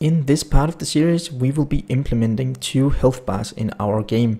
In this part of the series, we will be implementing two health bars in our game.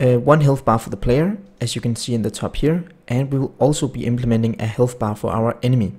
Uh, one health bar for the player, as you can see in the top here, and we will also be implementing a health bar for our enemy.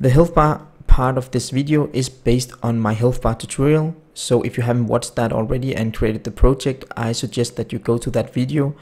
The health bar part of this video is based on my health bar tutorial, so if you haven't watched that already and created the project, I suggest that you go to that video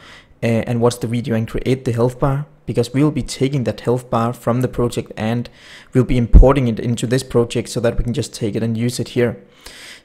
and watch the video and create the health bar because we will be taking that health bar from the project and we'll be importing it into this project so that we can just take it and use it here.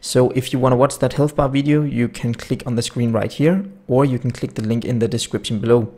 So if you want to watch that health bar video, you can click on the screen right here, or you can click the link in the description below.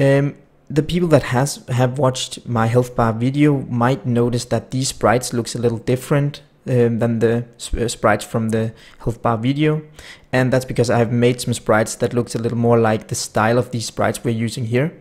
Um, the people that has have watched my health bar video might notice that these sprites looks a little different um, than the uh, sprites from the health bar video and that's because I've made some sprites that looks a little more like the style of these sprites we're using here.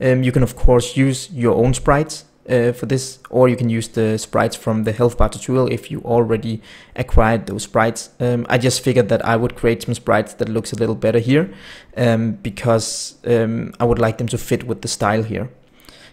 Um, you can of course use your own sprites uh, for this or you can use the sprites from the health bar tutorial if you already acquired those sprites. Um, I just figured that I would create some sprites that looks a little better here um, because um, I would like them to fit with the style here.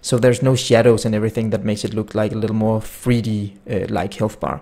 So there's no shadows and everything that makes it look like a little more 3D uh, like health bar.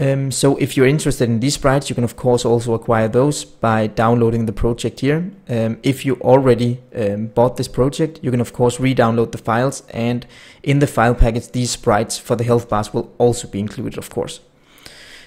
Um, so if you're interested in these sprites, you can of course also acquire those by downloading the project here. Um, if you already um, bought this project, you can of course re-download the files and in the file package, these sprites for the health bars will also be included of course.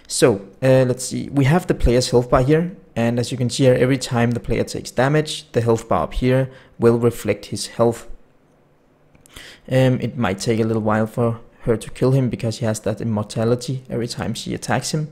So uh, let's see, we have the player's health bar here and as you can see here, every time the player takes damage, the health bar up here will reflect his health. Um, it might take a little while for her to kill him because he has that immortality every time she attacks him.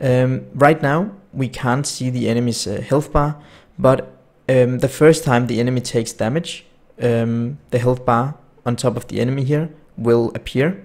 Um, right now, we can't see the enemy's uh, health bar, but um, the first time the enemy takes damage, um, the health bar on top of the enemy here will appear.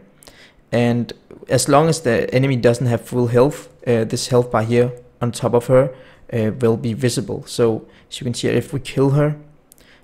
And as long as the enemy doesn't have full health, uh, this health bar here on top of her uh, will be visible. So as you can see, if we kill her,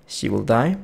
she will die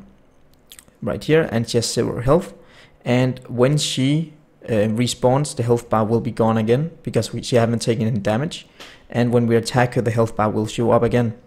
right here and she has zero health and when she uh, respawns the health bar will be gone again because we, she haven't taken any damage. And when we attack her the health bar will show up again.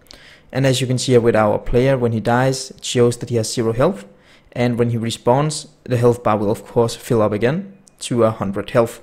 And as you can see here with our player when he dies it shows that he has zero health. And when he respawns the health bar will of course fill up again to a 100 health.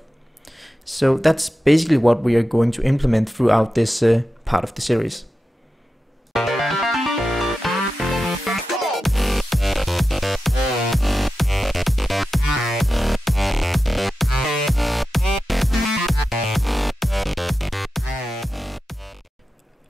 So that's basically what we are going to implement throughout this uh, part of the series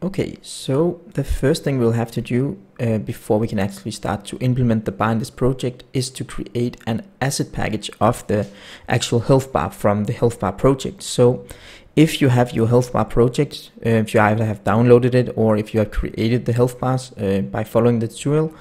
Okay, so the first thing we'll have to do uh, before we can actually start to implement the bar in this project is to create an asset package of the actual health bar from the health bar project. So if you have your health bar project, uh, if you either have downloaded it or if you have created the health bars uh, by following the tutorial,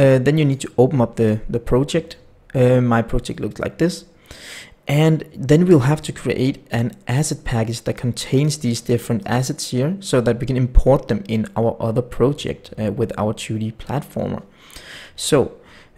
uh, then you need to open up the, the project. Uh, my project looks like this. And then we'll have to create an asset package that contains these different assets here so that we can import them in our other project uh, with our 2D platformer. So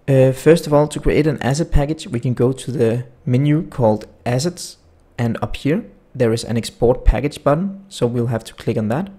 uh, first of all, to create an asset package, we can go to the menu called assets and up here there is an export package button. So we'll have to click on that.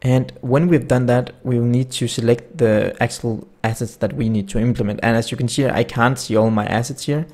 And when we've done that, we will need to select the actual assets that we need to implement. And as you can see, I can't see all my assets here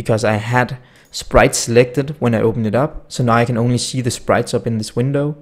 because I had sprites selected when I opened it up. So now I can only see the sprites up in this window.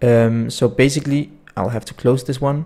Um, so basically I'll have to close this one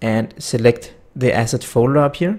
and select the asset folder up here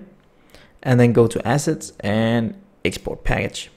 and then go to assets and export package.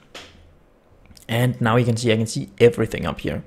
And now you can see I can see everything up here.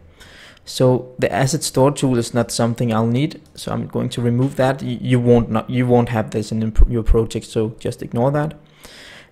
So the asset store tool is not something I'll need, so I'm going to remove that. You won't not you won't have this in your project, so just ignore that.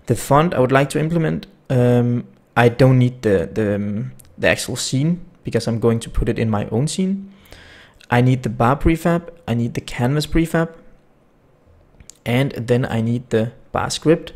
The font I would like to implement um, I don't need the, the, um, the actual scene because I'm going to put it in my own scene. I need the bar prefab, I need the canvas prefab, and then I need the bar script,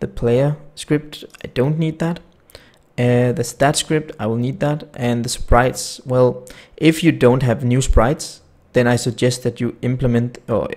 the player script, I don't need that. Uh, the stat script, I will need that, and the sprites, well, if you don't have new sprites, then I suggest that you implement or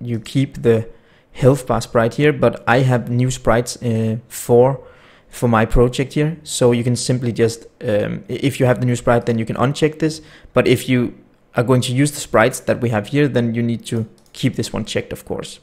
you keep the health bar sprite here, but I have new sprites uh, for for my project here. So you can simply just, um, if you have the new sprite, then you can uncheck this. But if you are going to use the sprites that we have here, then you need to keep this one checked, of course.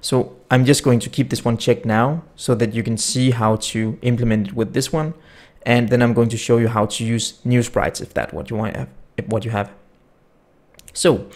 So I'm just going to keep this one checked now so that you can see how to implement it with this one. and then I'm going to show you how to use new sprites if that's what you want what you have. So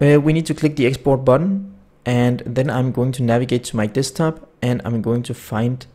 uh, we need to click the export button and then I'm going to navigate to my desktop and I'm going to find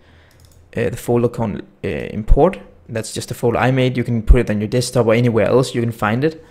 uh, the folder called uh, import. That's just a folder I made. You can put it on your desktop or anywhere else you can find it.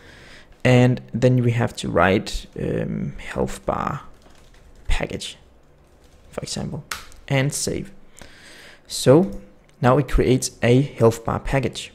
And then we have to write um, health bar package, for example, and save. So now it creates a health bar package.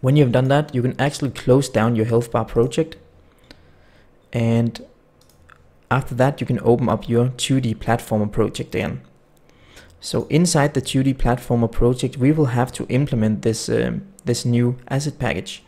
When you've done that, you can actually close down your health bar project. And after that, you can open up your 2D platformer project again. So inside the 2D platformer project, we will have to implement this, um, this new asset package.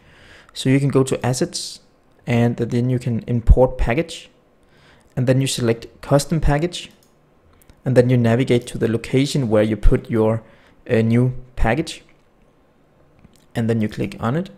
So you can go to assets and then you can import package and then you select custom package and then you navigate to the location where you put your uh, new package and then you click on it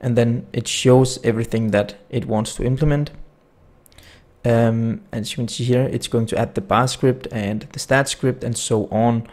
and then it shows everything that it wants to implement um, as you can see here it's going to add the bar script and the stat script and so on.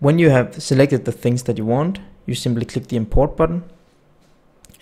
When you have selected the things that you want you simply click the import button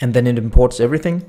and then it imports everything.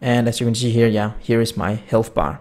And as you can see here yeah here is my health bar.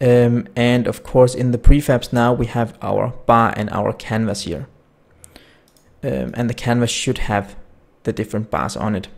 Um, and of course in the prefabs now we have our bar and our canvas here. Um, and the canvas should have the different bars on it.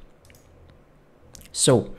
So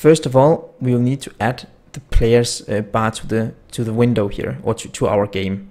first of all, we will need to add the player's uh, bar to the to the window here or to, to our game.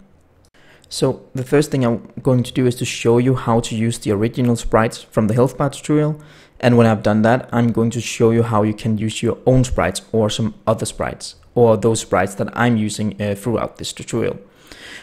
So the first thing I'm going to do is to show you how to use the original sprites from the health bar tutorial. And when I've done that, I'm going to show you how you can use your own sprites or some other sprites or those sprites that I'm using uh, throughout this tutorial.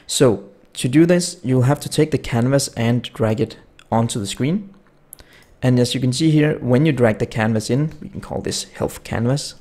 So to do this, you'll have to take the canvas and drag it onto the screen. And as you can see here, when you drag the canvas in, we can call this health canvas,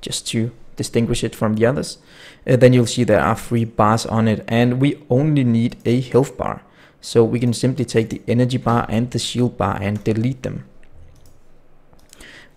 just to distinguish it from the others. Uh, then you'll see there are three bars on it and we only need a health bar. So we can simply take the energy bar and the shield bar and delete them.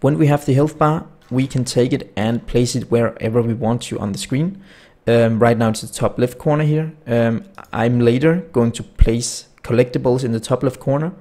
When we have the health bar, we can take it and place it wherever we want to on the screen. Um, right now it's the top left corner here. Um, I'm later going to place collectibles in the top left corner.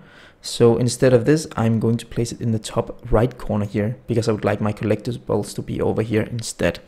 So instead of this, I'm going to place it in the top right corner here because I would like my collectibles to be over here instead.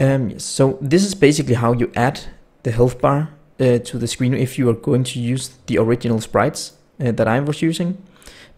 Um, so this is basically how you add the health bar uh, to the screen if you are going to use the original sprites uh, that I was using.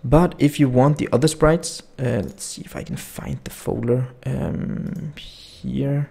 But if you want the other sprites, uh, let's see if I can find the folder um, here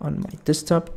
on my desktop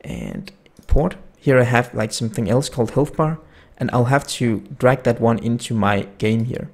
and import. Here I have like something else called health bar and I'll have to drag that one into my game here.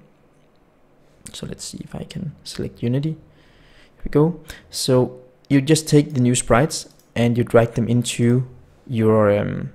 So let's see if I can select Unity. Here we go. So you just take the new sprites and you drag them into your um,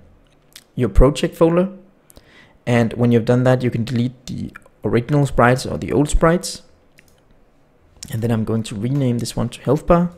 your project folder. And when you've done that, you can delete the original sprites or the old sprites. And then I'm going to rename this one to health bar.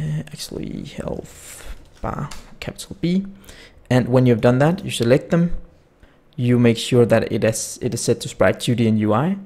uh, actually health bar capital B. And when you've done that you select them. You make sure that it is, it is set to sprite 2D and UI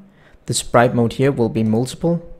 the sprite mode here will be multiple.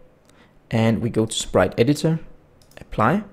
And we go to sprite editor apply.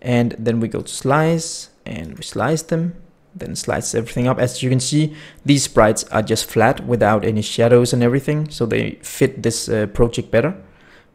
And then we go to slice and we slice them then slice everything up. As you can see these sprites are just flat without any shadows and everything so they fit this uh, project better.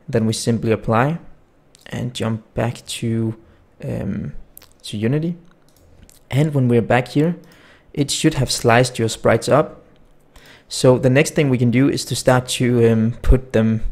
Then we simply apply and jump back to um, to Unity. And when we're back here, it should have sliced your sprites up. So the next thing we can do is to start to um, put them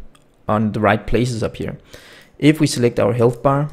on the right places up here. If we select our health bar,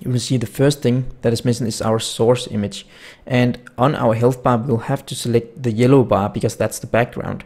you will see the first thing that is missing is our source image. And on our health bar, we'll have to select the yellow bar because that's the background.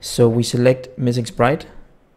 So we select missing sprite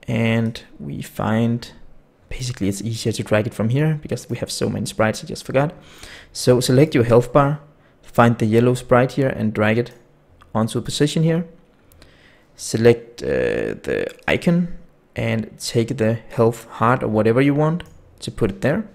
and we find basically it's easier to drag it from here because we have so many sprites I just forgot. So select your health bar, find the yellow sprite here and drag it onto a position here. Select uh, the icon and take the health heart or whatever you want to put it there.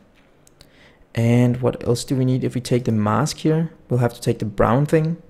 And what else do we need? If we take the mask here, we'll have to take the brown thing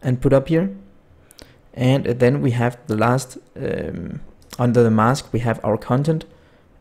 and put up here. And then we have the last, um, under the mask, we have our content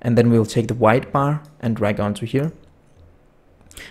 and then we'll take the white bar and drag onto here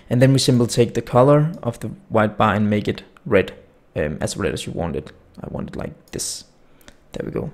And then we simply take the color of the white bar and make it red, um, as red as you want it. I want it like this. There we go.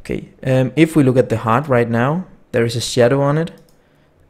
Okay, um, if we look at the heart right now, there is a shadow on it.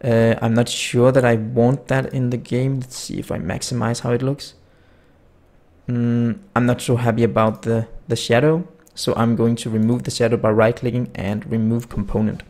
Uh, I'm not sure that I want that in the game. Let's see if I maximize how it looks. Mm, I'm not so happy about the, the shadow, so I'm going to remove the shadow by right clicking and remove component.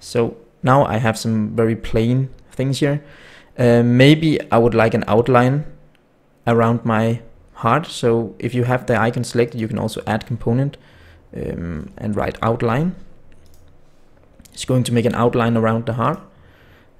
So now I have some very plain things here. Uh, maybe I would like an outline around my heart. So if you have the icon selected, you can also add component um, and write outline. It's going to make an outline around the heart.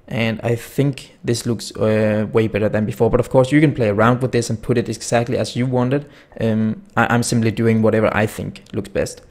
And I think this looks uh, way better than before. But of course, you can play around with this and put it exactly as you want it. Um, I am simply doing whatever I think looks best.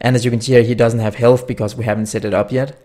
And as you can see here, he doesn't have health because we haven't set it up yet.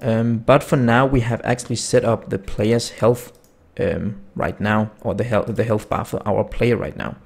Um, but for now, we have actually set up the player's health um, right now, or the health, the health bar for our player right now.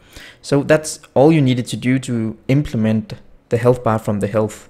So that's all you needed to do to implement the health bar from the health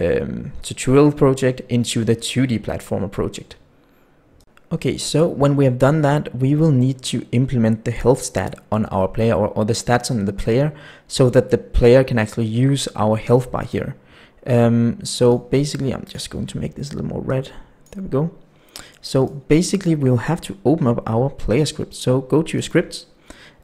um, tutorial project into the 2D platformer project. Okay, so when we have done that, we will need to implement the health stat on our player or, or the stats on the player so that the player can actually use our health bar here. Um, so basically, I'm just going to make this a little more red. There we go. So basically, we'll have to open up our player script. So go to your scripts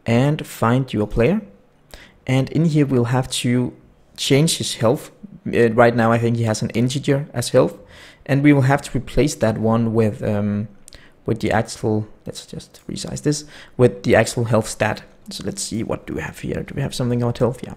and find your player. And in here, we'll have to change his health. Uh, right now, I think he has an integer as health. And we will have to replace that one with um, with the actual, let's just resize this, with the actual health stat. So let's see, what do we have here? Do we have something about health? Yeah.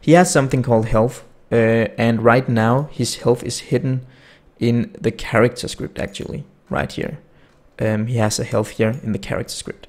He has something called health. Uh, and right now, his health is hidden in the character script, actually, right here. Um, he has a health here in the character script.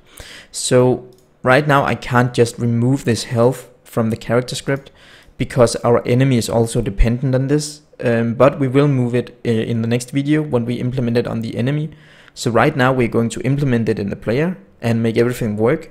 So right now, I can't just remove this health from the character script because our enemy is also dependent on this. Um, but we will move it uh, in the next video when we implement it on the enemy. So right now we're going to implement it in the player and make everything work.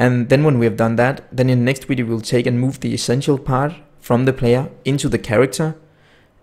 And then when we have done that, then in the next video we'll take and move the essential part from the player into the character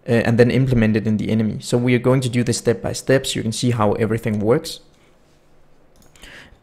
uh, and then implement it in the enemy. So we are going to do this step by step so you can see how everything works.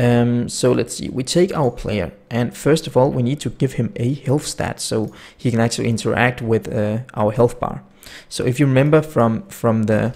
Um, so let's see, we take our player and first of all we need to give him a health stat so he can actually interact with uh, our health bar. So if you remember from, from the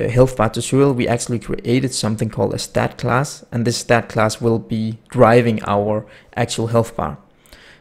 uh, health bar tutorial, we actually created something called a stat class, and this stat class will be driving our actual health bar.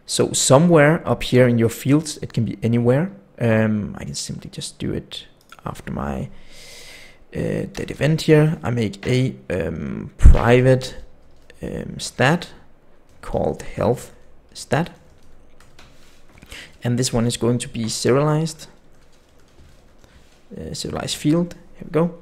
So somewhere up here in your fields, it can be anywhere. Um, I can simply just do it after my uh, that event here. I make a um, private um, stat called health stat, and this one is going to be serialized. Uh, serialized field here we go.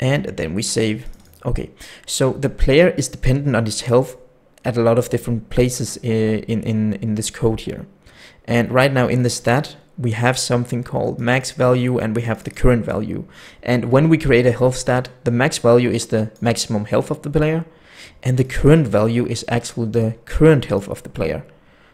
And then we save. Okay, so the player is dependent on his health at a lot of different places uh, in, in, in this code here. And right now in the stat, we have something called max value and we have the current value. And when we create a health stat, the max value is the maximum health of the player and the current value is actually the current health of the player.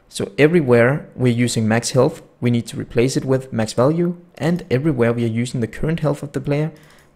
So everywhere we're using max health, we need to replace it with max value, and everywhere we are using the current health of the player,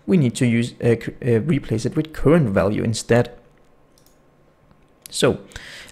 we need to use uh, uh, replace it with current value instead. So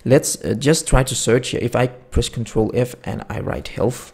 let's uh, just try to search here. If I press Control F and I write health,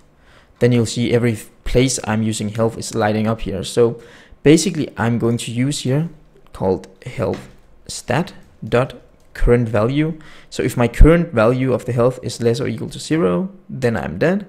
then you'll see every place I'm using health is lighting up here. So basically I'm going to use here called health stat dot current value. So if my current value of the health is less or equal to zero, then I'm dead.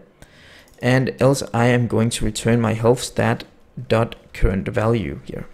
And else I am going to return my health stat dot current value here.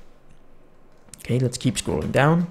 Okay, let's keep scrolling down.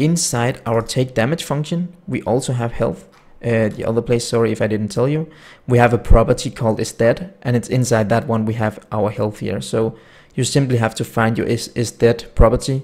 Inside our take damage function, we also have health. Uh, the other place, sorry if I didn't tell you, we have a property called is dead, and it's inside that one we have our health here. So you simply have to find your is, is dead property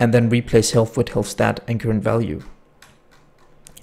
and then replace health with health stat and current value.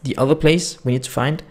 The other place we need to find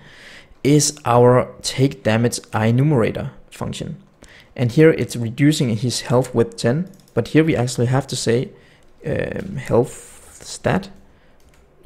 is our take damage enumerator function. And here it's reducing his health with 10, but here we actually have to say um, health stat,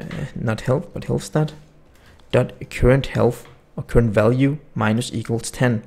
uh, not health, but health stat, dot current health or current value minus equals 10.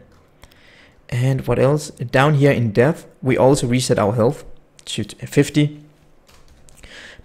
And what else? Down here in death, we also reset our health to 50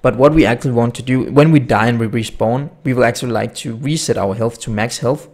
But what we actually want to do, when we die and we respawn, we will actually like to reset our health to max health.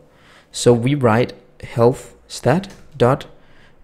So we write health stat dot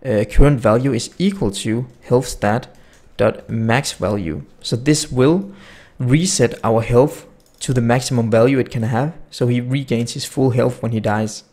uh, current value is equal to health stat dot max value. So this will reset our health to the maximum value it can have. So he regains his full health when he dies.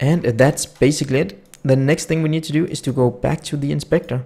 And that's basically it. The next thing we need to do is to go back to the inspector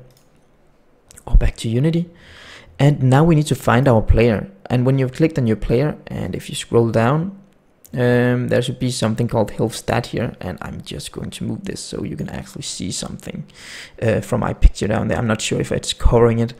or back to Unity. And now we need to find our player. And when you've clicked on your player, and if you scroll down, um, there should be something called health stat here. And I'm just going to move this so you can actually see something uh, from my picture down there. I'm not sure if it's covering it.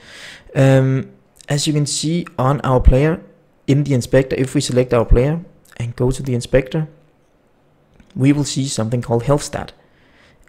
Um, as you can see on our player in the inspector, if we select our player and go to the inspector, we will see something called health stat.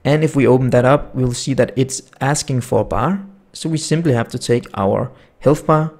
And if we open that up, we'll see that it's asking for a bar. So we simply have to take our health bar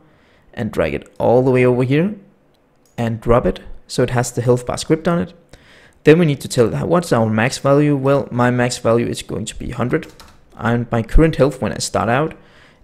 and drag it all the way over here and drop it so it has the health bar script on it. Then we need to tell it what's our max value. Well, my max value is going to be 100 and my current health when I start out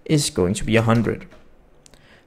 is going to be 100.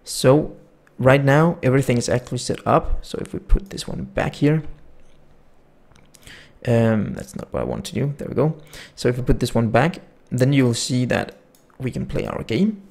So right now everything is actually set up. So if we put this one back here, um, that's not what I want to do. There we go. So if we put this one back, then you'll see that we can play our game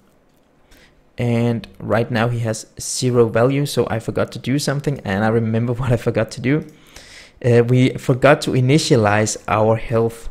and right now he has zero value so I forgot to do something and I remember what I forgot to do uh, we forgot to initialize our health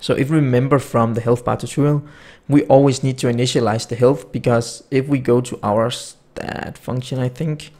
so if you remember from the health bar tutorial we always need to initialize the health because if we go to our stat function I think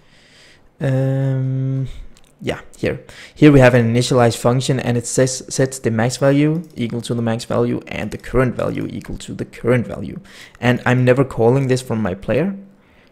um, yeah, here. Here we have an initialize function and it says sets the max value equal to the max value and the current value equal to the current value. And I'm never calling this from my player.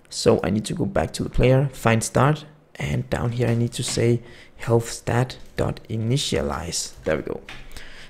So I need to go back to the player, find start, and down here I need to say health stat dot initialize. There we go.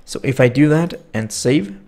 So if I do that and save,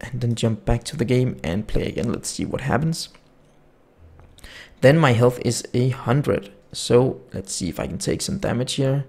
and then jump back to the game and play again, let's see what happens. Then my health is a hundred so let's see if I can take some damage here.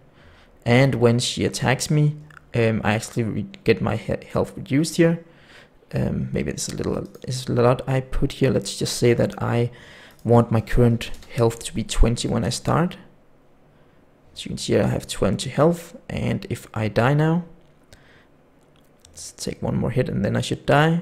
And when she attacks me, um, I actually get my he health reduced here. Um, maybe it's a little is a lot I put here. Let's just say that I want my current health to be 20 when I start. So you can see I have 20 health and if I die now, let's take one more hit and then I should die.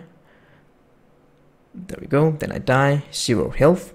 There we go, then I die, zero health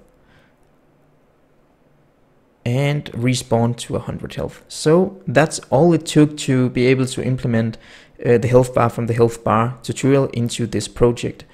and respawn to 100 health. So that's all it took to be able to implement uh, the health bar from the health bar tutorial into this project.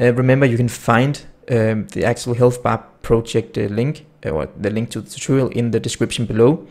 Uh, remember you can find um, the actual health bar project uh, link or the link to the tutorial in the description below.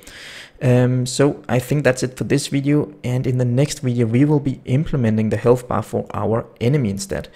Um, so I think that's it for this video and in the next video we will be implementing the health bar for our enemy instead.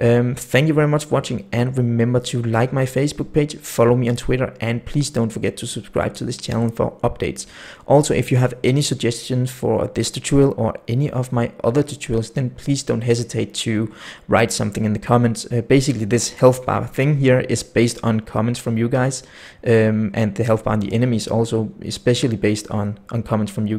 Um, thank you very much for watching and remember to like my Facebook page, follow me on Twitter and please don't forget to subscribe to this channel for updates. Also if you have any suggestions for this tutorial or any of my other tutorials then please don't hesitate to write something in the comments. Uh, basically this health bar thing here is based on comments from you guys um, and the on the enemy is also especially based on, on comments from you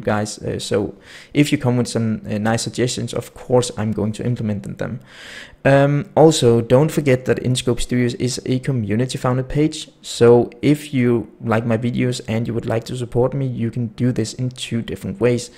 guys. Uh, so if you come with some uh, nice suggestions, of course, I'm going to implement them. Um, also, don't forget that InScope Studios is a community founded page. So if you like my videos and you would like to support me, you can do this in two different ways.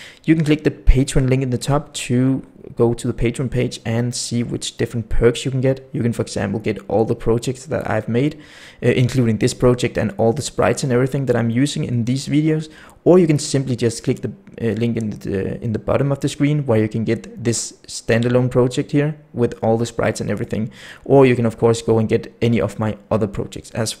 You can click the Patreon link in the top to go to the Patreon page and see which different perks you can get. You can, for example, get all the projects that I've made, uh, including this project and all the sprites and everything that I'm using in these videos. Or you can simply just click the uh, link in the, in the bottom of the screen where you can get this standalone project here with all the sprites and everything. Or you can, of course, go and get any of my other projects as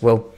well.